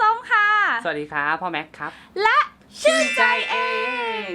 ส้มค่ะ สวัสดีครับพ่อแม็กครับ และชื่นใจเอง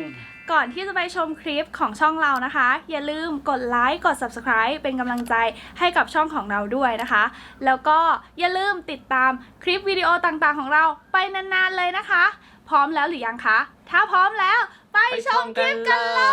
ก่อนที่จะไปชมคลิปของช่องเรานะคะ อย่าลืมกดไลค์กด subscribe เป็นกำลังใจให้กับช่องของเราด้วยนะคะ แล้วก็อย่าลืมติดตามคลิปวิดีโอต่างๆของเราไปนานๆเลยนะคะ พร้อมแล้วหรือยังคะ ถ้าพร้อมแล้วไปชมคลิปกันเล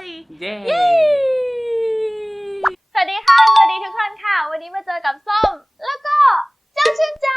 ย เย้เย้สวัสดีค่ะ สวัสดีทุกคนค่ะ วันนี้มาเจอกับส้ม แล้วก็เจ้าชื่นใจ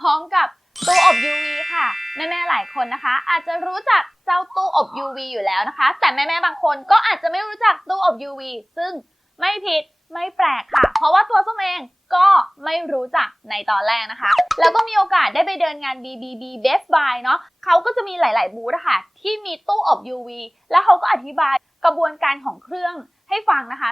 พร้อมกับตู้อบ UV ค่ะ แม่ๆหลายคนนะคะ อาจจะรู้จักเจ้าตู้อบ UV อยู่แล้วนะคะ แต่แม่ๆบางคนก็อาจจะไม่รู้จักตู้อบ UV ซึ่งไม่ผิดไม่แปลกค่ะ เพราะว่าตัวส้มเองก็ไม่รู้จักในตอนแรกนะคะ แล้วก็มีโอกาสได้ไปเดินงาน BBB Best Buy เนาะเขาก็จะมีหลาย ๆ บูธค่ะ ที่มีตู้อบ UV แล้วเขาก็อธิบายกระบวนการของเครื่องให้ฟังนะคะ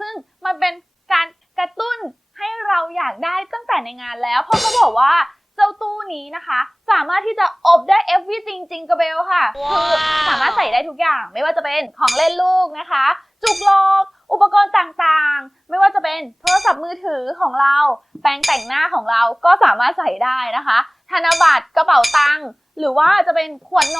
ซึ่งมันเป็นการกระตุ้นให้เราอยากได้ตั้งแต่ในงานแล้ว เพราะเขาบอกว่า จ้าตู้นี้นะคะ สามารถที่จะอบได้ everything จริงกระเบลค่ะ คือสามารถใส่ได้ทุกอย่าง ไม่ว่าจะเป็นของเล่นลูกนะคะ จุกโลก อุปกรณ์ต่างๆ ไม่ว่าจะเป็นโทรศัพท์มือถือของเรา แปรงแต่งหน้าของเราก็สามารถใส่ได้นะคะ ธนบัตรกระเป๋าตังค์หรือว่าจะเป็นขวดน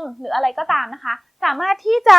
มหรืออะไรก็ตามนะคะ สามารถที่จะ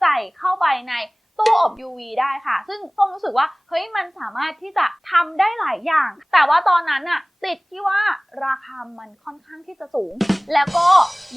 ใส่เข้าไปใน ตู้อบ UV ได้ค่ะ ซึ่งส้มรู้สึกว่าเฮ้ยมันสามารถที่จะทำได้หลายอย่าง แต่ว่าตอนนั้นน่ะติดที่ว่าราคามันค่อนข้างที่จะสูง แล้วก็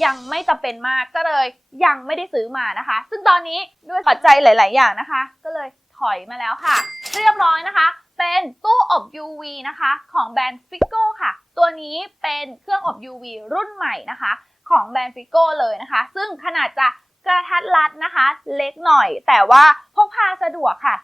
ยังไม่จำเป็นมากก็เลยยังไม่ได้ซื้อมานะคะ ซึ่งตอนนี้ด้วยปัจจัยหลาย ๆ อย่างนะคะ ก็เลยถอยมาแล้วค่ะ เรียบร้อยนะคะ เป็นตู้อบ UV นะคะ ของแบรนด์ Figo ค่ะ ตัวนี้เป็นเครื่องอบ UV รุ่นใหม่นะคะ ของแบรนด์ Figo เลยนะคะ ซึ่งขนาดจะ กระทัดรัดนะคะ เล็กหน่อย แต่ว่าพกพาสะดวกค่ะ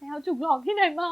แล้วจุกหลอกที่ไหนมา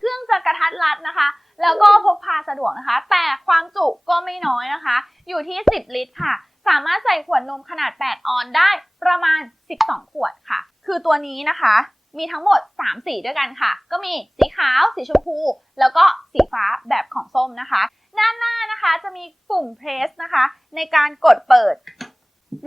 เครื่องจะกระทัดรัดนะคะ แล้วก็พกพาสะดวกนะคะ แต่ความจุก็ไม่น้อยนะคะ อยู่ที่ 10 ลิตรค่ะ สามารถใส่ขวดนมขนาด 8 ออนได้ประมาณ 12 ขวดค่ะ คือตัวนี้นะคะ มีทั้งหมด 3 สีด้วยกันค่ะ ก็มีสีขาว สีชมพู แล้วก็สีฟ้าแบบของส้มนะคะ ด้านหน้า นะคะจะมีปุ่มเพรสนะคะ ในการกดเปิด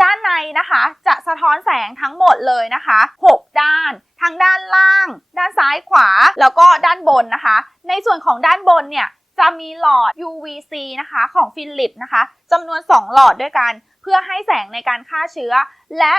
ด้านในนะคะ จะสะท้อนแสงทั้งหมดเลยนะคะ 6 ด้านทั้งด้านล่าง ด้านซ้ายขวา แล้วก็ด้านบนนะคะ ในส่วนของด้านบนเนี่ยจะมีหลอด UVC นะคะของฟิลิปนะคะจำนวน 2 หลอดด้วยกัน เพื่อให้แสงในการฆ่าเชื้อ และ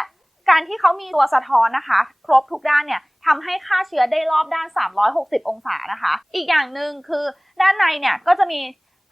การที่เขามีตัวสะท้อนนะคะ ครบทุกด้านเนี่ยทำให้ฆ่าเชื้อได้รอบด้าน 360 องศานะคะ อีกอย่างหนึ่งคือด้านในเนี่ยก็จะมี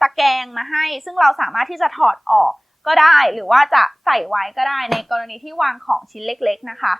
ตะแกรงมาให้ ซึ่งเราสามารถที่จะถอดออกก็ได้ หรือว่าจะใส่ไว้ก็ได้ในกรณีที่วางของชิ้นเล็กๆนะคะ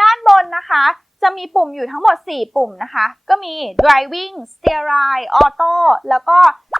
ด้านบนนะคะจะมีปุ่มอยู่ทั้งหมด 4 ปุ่มนะคะ ก็มี driving steering auto แล้วก็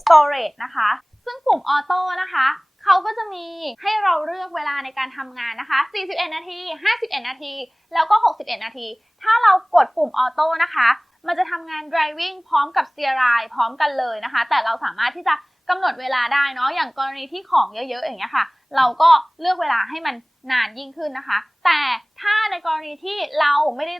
storage นะคะ ซึ่งปุ่ม auto นะคะ เขาก็จะมีให้เราเลือกเวลาในการทำงานนะคะ 41 นาที 51 นาที แล้วก็ 61 นาที ถ้าเรากดปุ่ม auto นะคะ มันจะทำงาน driving พร้อมกับ steering พร้อมกันเลยนะคะ แต่เราสามารถที่จะ กำหนดเวลาได้เนาะอย่างกรณีที่ของเยอะๆอย่างเงี้ยค่ะ เราก็เลือกเวลาให้มันนานยิ่งขึ้นนะคะ แต่ถ้าในกรณีที่เราไม่ได้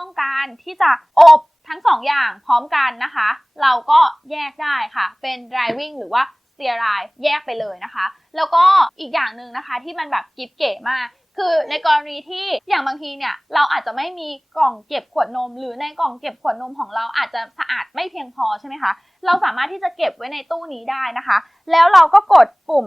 ต้องการที่จะอบทั้งสองอย่างพร้อมกันนะคะ เราก็แยกได้ค่ะ เป็น driving หรือว่า steering แยกไปเลยนะคะ แล้วก็อีกอย่างหนึ่งนะคะที่มันแบบกิฟเก๋มากคือในกรณีที่อย่างบางทีเนี่ยเราอาจจะไม่มีกล่องเก็บขวดนม หรือในกล่องเก็บขวดนมของเราอาจจะสะอาดไม่เพียงพอใช่ไหมคะ เราสามารถที่จะเก็บไว้ในตู้นี้ได้นะคะ แล้วเราก็กดปุ่ม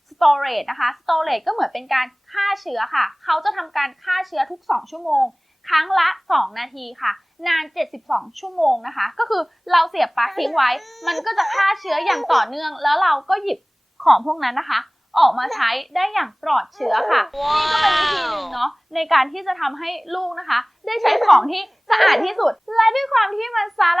storage นะคะ storage ก็เหมือนเป็นการฆ่าเชื้อค่ะ เขาจะทำการฆ่าเชื้อทุก 2 ชั่วโมง ครั้งละ 2 นาทีค่ะ นาน 72 ชั่วโมงนะคะ ก็คือเราเสียบปลั๊กทิ้งไว้ มันก็จะฆ่าเชื้ออย่างต่อเนื่อง แล้วเราก็หยิบของพวกนั้นนะคะ ออกมาใช้ได้อย่างปลอดเชื้อค่ะ นี่ก็เป็นวิธีหนึ่งะในการที่จะทำให้ลูกนะคะ ได้ใช้ของที่สะอาดที่สุด และด้วยความที่มันสาร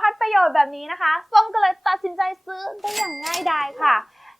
พัดประโยชน์แบบนี้นะคะส้มก็เลยตัดสินใจซื้อได้อย่างง่ายดายค่ะ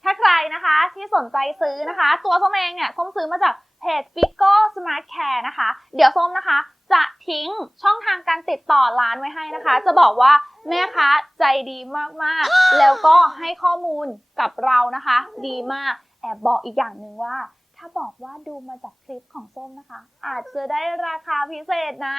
ถ้าใครนะคะที่สนใจซื้อนะคะ ตัวส้มเองเนี่ยส้มซื้อมาจากเพจ Figo Smart Care นะคะ เดี๋ยวส้มนะคะจะทิ้งช่องทางการติดต่อร้านไว้ให้นะคะ จะบอกว่าแม่ค้าใจดีมากๆ แล้วก็ให้ข้อมูลกับเรานะคะ ดีมาก แอบบอกอีกอย่างหนึ่งว่า ถ้าบอกว่าดูมาจากคลิปของส้มนะคะ อาจจะได้ราคาพิเศษนะ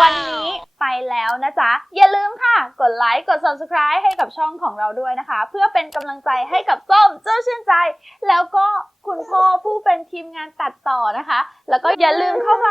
วันนี้ไปแล้วนะจ๊ะ อย่าลืมค่ะ กดไลค์ กด subscribe ให้กับช่องของเราด้วยนะคะ เพื่อเป็นกำลังใจให้กับส้มเจ้าชื่นใจ แล้วก็คุณพ่อผู้เป็นทีมงานตัดต่อนะคะ แล้วก็อย่าลืมเข้าไป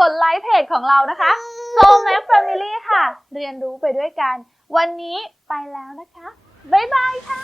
กดไลค์เพจของเรานะคะ s o m a c Family ค่ะ เรียนรู้ไปด้วยกัน วันนี้ไปแล้วนะคะ บ๊ายบายค่ะ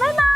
บ๊ายบาย